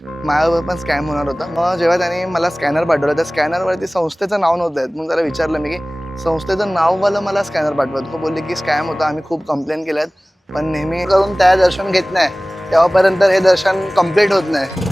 माझ्यावर पण स्कॅम होणार होता. मग जेव्हा त्यांनी मला स्कॅनर पाठवलं त्या स्कॅनरवरती संस्थेचं नाव नव्हतं म्हणून त्याला विचारलं मी की संस्थेचं नाववालं मला स्कॅनर पाठवत. तो बोलले की स्कॅम होता. आम्ही खूप कंप्लेंट केल्यात पण नेहमी करून त्या दर्शन घेत नाही. तेव्हापर्यंत हे दर्शन कंप्लीट होत नाही.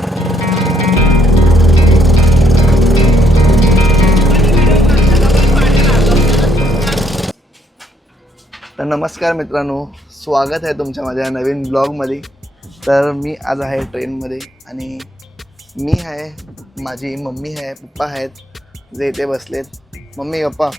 तर नमस्कार मित्रांनो. स्वागत आहे तुमच्या माझ्या नवीन ब्लॉगमध्ये तर मी आज आहे ट्रेनमध्ये आणि मी आहे माझी मम्मी आहे पप्पा आहेत जे इथे बसलेत. मम्मी पप्पा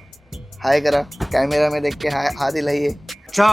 हाय करा. कॅमेरा में देख के हाय हात दिलाही अच्छा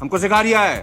हमको सिखा रिया है.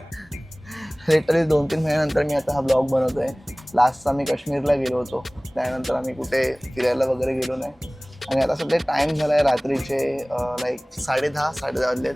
लिटरली दोन तीन महिन्यानंतर मी आता हा ब्लॉग बनवतो आहे लास्टचा मी काश्मीरला गेलो होतो. त्यानंतर आम्ही कुठे फिरायला वगैरे गेलो नाही. आणि आता सध्या टाईम झाला आहे रात्रीचे लाईक साडे दहा साडे दहा वाजलेत.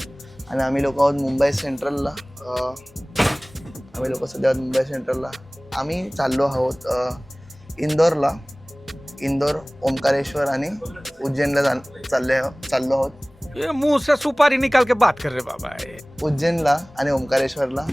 आणि आम्ही लोक आहोत मुंबई सेंट्रलला आम्ही लोक सध्या मुंबई सेंट्रलला आम्ही चाललो आहोत इंदोरला. इंदोर ओंकारेश्वर आणि उज्जैनला जा चालले चाललो आहोत. ये मुंह से सुपारी निकाल के बात कर रहे बाबा ये उज्जैनला आणि ओंकारेश्वरला.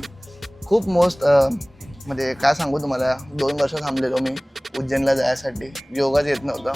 खूप मोस्ट म्हणजे काय सांगू तुम्हाला दोन वर्ष थांबलेलो मी उज्जैनला जायसाठी. योगाच येत नव्हता.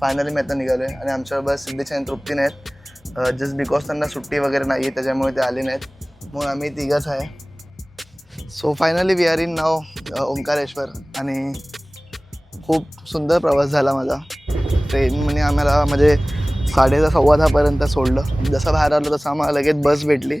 फायनली मी आता निघालो आहे आणि आमच्याबरोबर सिद्धेश आणि तृप्ती नाहीत. जस्ट बिकॉज त्यांना सुट्टी वगैरे नाही आहे त्याच्यामुळे ते आले नाहीत. म्हणून आम्ही तिघंच आहे. So finally we are in नाव ओंकारेश्वर आणि खूप सुंदर प्रवास झाला माझा. ट्रेनने आम्हाला म्हणजे साडे सव्वा दहापर्यंत सोडलं. जसं बाहेर आलो तसं आम्हाला लगेच बस भेटली.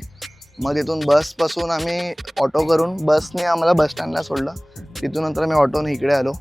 मग तिथून बसपासून आम्ही ऑटो करून बसने आम्हाला बस स्टँडला सोडलं. तिथून नंतर आम्ही ऑटोने इकडे आलो.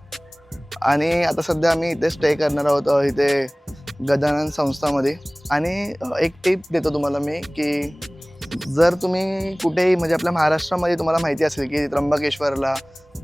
आणि आता सध्या आम्ही इथे स्टे करणार आहोत इथे गजानन संस्थामध्ये. आणि एक टिप देतो तुम्हाला मी की जर तुम्ही कुठेही म्हणजे आपल्या महाराष्ट्रामध्ये तुम्हाला माहिती असेल की त्र्यंबकेश्वरला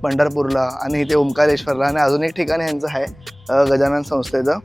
पंढरपूरला आणि इथे ओंकारेश्वरला आणि अजून एक ठिकाण यांचं आहे गजानन संस्थेचं.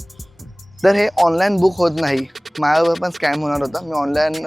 तर हे ऑनलाईन बुक होत नाही. माझ्यावर पण स्कॅम होणार होता. मी ऑनलाईन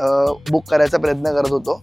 बुक करायचा प्रयत्न करत होतो.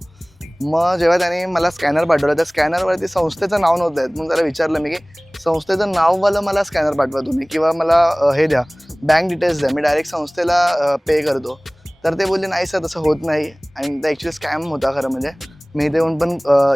मग जेव्हा त्यांनी मला स्कॅनर पाठवलं त्या स्कॅनरवरती संस्थेचं नाव नव्हतं आहेत म्हणून त्याला विचारलं मी की संस्थेचं नाववालं मला स्कॅनर पाठवा तुम्ही किंवा मला हे द्या. बँक डिटेल्स द्या. मी डायरेक्ट संस्थेला पे करतो. तर ते बोलले नाही सर तसं होत नाही. आणि ते ॲक्च्युली स्कॅम होता खरं म्हणजे. मी इथे येऊन पण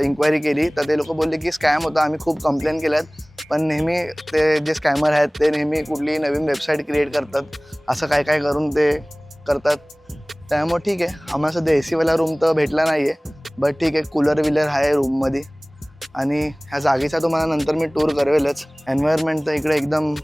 इन्क्वायरी केली. तर ते लोक बोलले की स्कॅम होता आम्ही खूप कंप्लेंट केल्यात. पण नेहमी ते जे स्कॅमर आहेत ते नेहमी कुठली नवीन वेबसाईट क्रिएट करतात. असं काय काय करून ते करतात. त्यामुळे ठीक आहे. आम्हाला सध्या ए सीवाला रूम तर भेटला नाही आहे बट ठीक आहे कूलर विलर आहे रूममध्ये आणि ह्या जागेचा तुम्हाला नंतर मी टूर करवेलच एन्व्हायरमेंट तर इकडे एकदम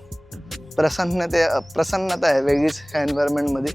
प्रसन्नते प्रसन्नता आहे वेगळीच ह्या एन्व्हायरमेंटमध्ये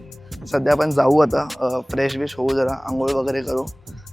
सध्या आपण जाऊ आता फ्रेश बिश होऊ जरा आंघोळ वगैरे करू.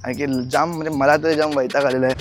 आणि की जाम म्हणजे मला तरी जाम वैताग आलेला आहे.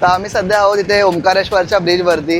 तर आम्ही सध्या आहोत इथे ओंकारेश्वरच्या ब्रिजवरती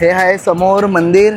हे आहे समोर मंदिर.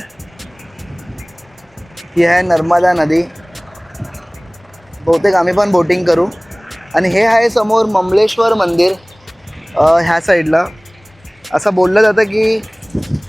ही आहे नर्मदा नदी. बहुतेक आम्ही पण बोटिंग करू. आणि हे आहे समोर ममलेश्वर मंदिर ह्या साईडला असं बोललं जातं की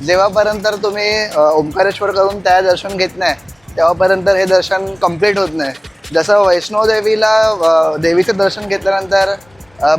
जेव्हापर्यंत तुम्ही ओंकारेश्वर करून त्या दर्शन घेत नाही तेव्हापर्यंत हे दर्शन कंप्लीट होत नाही. जसं वैष्णोदेवीला देवीचं दर्शन घेतल्यानंतर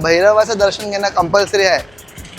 भैरवाचं दर्शन घेणं कंपल्सरी आहे.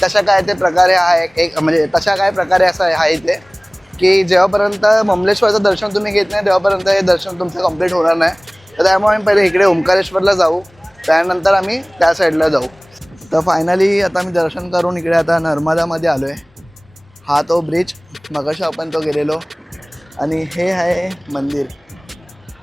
तशा काय ते प्रकारे आहे एक म्हणजे तशा काय प्रकारे असं आहे इथे की जेव्हापर्यंत ममलेश्वरचं दर्शन तुम्ही घेत नाही तेव्हापर्यंत हे दर्शन तुमचं कंप्लीट होणार नाही. तर त्यामुळे आम्ही पहिले इकडे ओंकारेश्वरला जाऊ त्यानंतर आम्ही त्या साईडला जाऊ. तर फायनली आता मी दर्शन करून इकडे आता नर्मदामध्ये आलो आहे हा तो ब्रिज मगाशी आपण तो गेलेलो. आणि हे आहे मंदिर.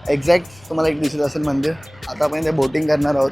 एक्झॅक्ट तुम्हाला एक दिसत असेल मंदिर. आता आपण ते बोटिंग करणार आहोत.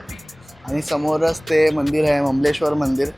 आणि समोरच ते मंदिर आहे ममलेश्वर मंदिर.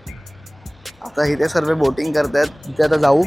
आता इथे सर्व बोटिंग करत आहेत तिथे आता जाऊ.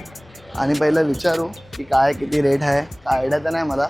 आणि पहिलं विचारू की काय किती रेट आहे. काय आयडिया तर नाही मला.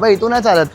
बा इथूनच इथून नाही चालत.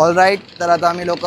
ऑल राईट तर आता आम्ही लोक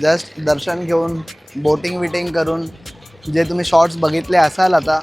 जस्ट दर्शन घेऊन बोटिंग विटिंग करून जे तुम्ही शॉर्ट्स बघितले असाल आता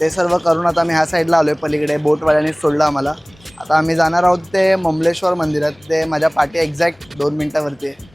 ते सर्व करून आता आम्ही ह्या साईडला आलो आहे पलीकडे बोटवाल्याने सोडलं आम्हाला. आता आम्ही जाणार आहोत ते ममलेश्वर मंदिरात ते माझ्या पाठी एक्झॅक्ट दोन मिनटावरती आहे.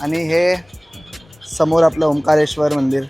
आणि हे समोर आपलं ओंकारेश्वर मंदिर.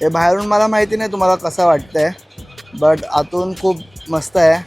हे बाहेरून मला माहिती नाही तुम्हाला कसं वाटतं आहे बट आतून खूप मस्त आहे.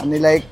आणि लाईक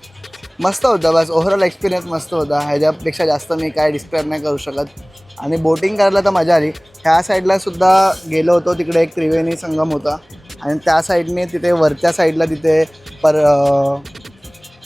मस्त होतं बस. ओव्हरऑल एक्सपिरियन्स मस्त होता. ह्याच्यापेक्षा जास्त मी काय डिस्क्राईब नाही करू शकत. आणि बोटिंग करायला तर मजा आली. ह्या साईडला सुद्धा गेलो होतो. तिकडे एक त्रिवेणी संगम होता. आणि त्या साईडने तिथे वरच्या साईडला तिथे पर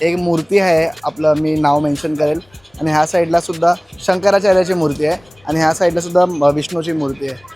एक मूर्ती आहे. आपलं मी नाव मेन्शन करेल. आणि ह्या साईडला सुद्धा शंकराचार्याची मूर्ती आहे. आणि ह्या साईडला सुद्धा विष्णूची मूर्ती आहे.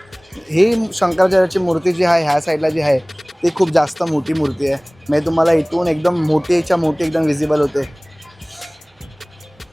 ही शंकराचार्याची मूर्ती जी आहे ह्या साईडला जी आहे ती खूप जास्त मोठी मूर्ती आहे. म्हणजे तुम्हाला इथून एकदम मोठीच्या मोठी एकदम विजिबल होते.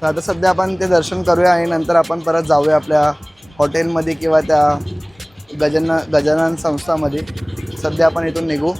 तर आता सध्या आपण ते दर्शन करूया आणि नंतर आपण परत जाऊया आपल्या हॉटेलमध्ये किंवा त्या गजानन गजानन संस्थामध्ये. सध्या आपण इथून निघू.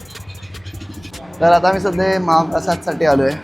तर आता मी सध्या महाप्रसादसाठी आलो आहे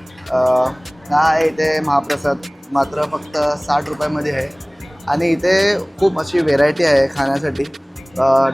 हा आहे इथे महाप्रसाद. मात्र फक्त साठ रुपयामध्ये आहे. आणि इथे खूप अशी व्हेरायटी आहे खाण्यासाठी.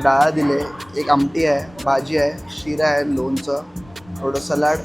डाळ दिले एक आमटी आहे भाजी आहे शिरा आहे लोणचं थोडं सलाड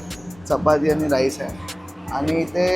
चपाती आणि राईस आहे. आणि इथे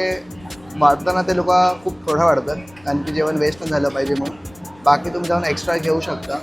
वाढताना ते लोक खूप थोडं वाढतात. कारण की जेवण वेस्ट नाही झालं पाहिजे म्हणून. बाकी तुम्ही जाऊन एक्स्ट्रा घेऊ शकता.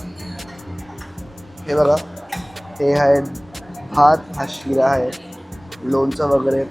हे बघा. हे आहे भात हा शिरा आहे. लोणचं वगैरे.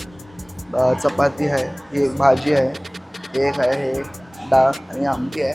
चपाती आहे. ही एक भाजी आहे. हे एक आहे हे डाळ आणि आमटी आहे.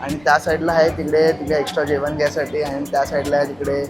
आणि त्या साईडला आहे तिकडे तिकडे एक्स्ट्रा जेवण घ्यायसाठी आणि त्या साईडला आहे तिकडे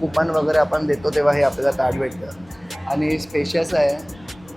कुपन वगैरे आपण देतो तेव्हा हे आपल्याला कार्ड भेटतं. आणि स्पेशियस आहे.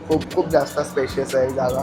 खूप खूप जास्त स्पेशियस आहे जागा.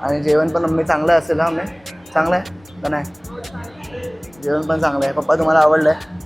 आणि जेवण पण मी चांगलं असेल हा मी चांगलं आहे का नाही? जेवण पण चांगलं आहे. पप्पा तुम्हाला आवडलं आहे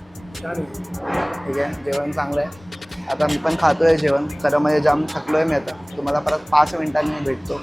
ठीक आहे जेवण चांगलं आहे. आता मी पण खातो आहे जेवण. खरं म्हणजे जाम थकलो आहे मी आता. तुम्हाला परत पाच मिनिटांनी भेटतो.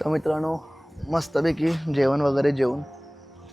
तर मित्रांनो मस्तपैकी जेवण वगैरे जेवून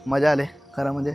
मजा आले. खरं म्हणजे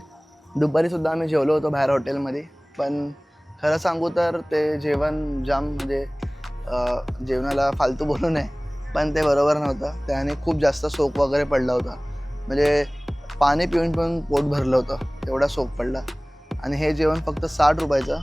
दुपारीसुद्धा आम्ही जेवलो होतो बाहेर हॉटेलमध्ये पण खरं सांगू तर ते जेवण जाम म्हणजे जेवणाला फालतू बोलू नये पण ते बरोबर नव्हतं. त्याने खूप जास्त सोप वगैरे पडला होता. म्हणजे पाणी पिऊन पिऊन पोट भरलं होतं एवढा सोप पडला. आणि हे जेवण फक्त साठ रुपयाचं.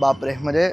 बापरे म्हणजे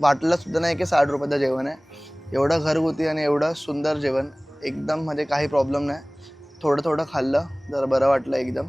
वाटलं सुद्धा नाही की साठ रुपयाचं जेवण आहे. एवढं घरगुती आणि एवढं सुंदर जेवण एकदम म्हणजे काही प्रॉब्लेम नाही. थोडं थोडं खाल्लं तर बरं वाटलं एकदम.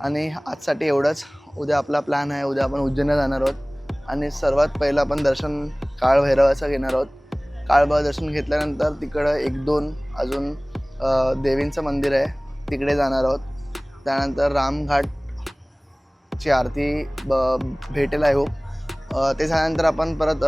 आणि आजसाठी एवढंच. उद्या आपला प्लॅन आहे उद्या आपण उज्जैनला जाणार आहोत. आणि सर्वात पहिलं आपण दर्शन काळभैरवाचं घेणार आहोत. काळभैरव दर्शन घेतल्यानंतर तिकडं एक दोन अजून देवींचं मंदिर आहे. तिकडे जाणार आहोत. त्यानंतर रामघाटची आरती ब भेटेल आहे होप ते झाल्यानंतर आपण परत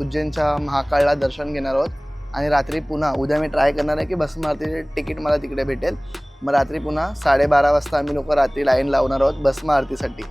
उज्जैनच्या महाकाळला दर्शन घेणार आहोत. आणि रात्री पुन्हा उद्या मी ट्राय करणार आहे की भस्म आरतीचे तिकीट मला तिकडे भेटेल. मग रात्री पुन्हा साडेबारा वाजता आम्ही लोक रात्री लाईन लावणार आहोत भस्म आरतीसाठी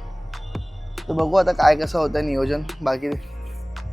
तर बघू आता काय कसं होतं नियोजन. बाकी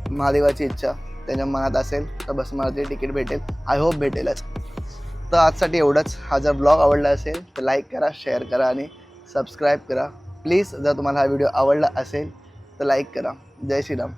महादेवाची इच्छा त्याच्या मनात असेल तर बस मला ते तिकीट भेटेल. आय होप भेटेलच. तर आजसाठी एवढंच. हा जर ब्लॉग आवडला असेल तर लाईक करा शेअर करा आणि सबस्क्राईब करा. प्लीज जर तुम्हाला हा व्हिडिओ आवडला असेल तर लाईक करा. जय श्रीराम.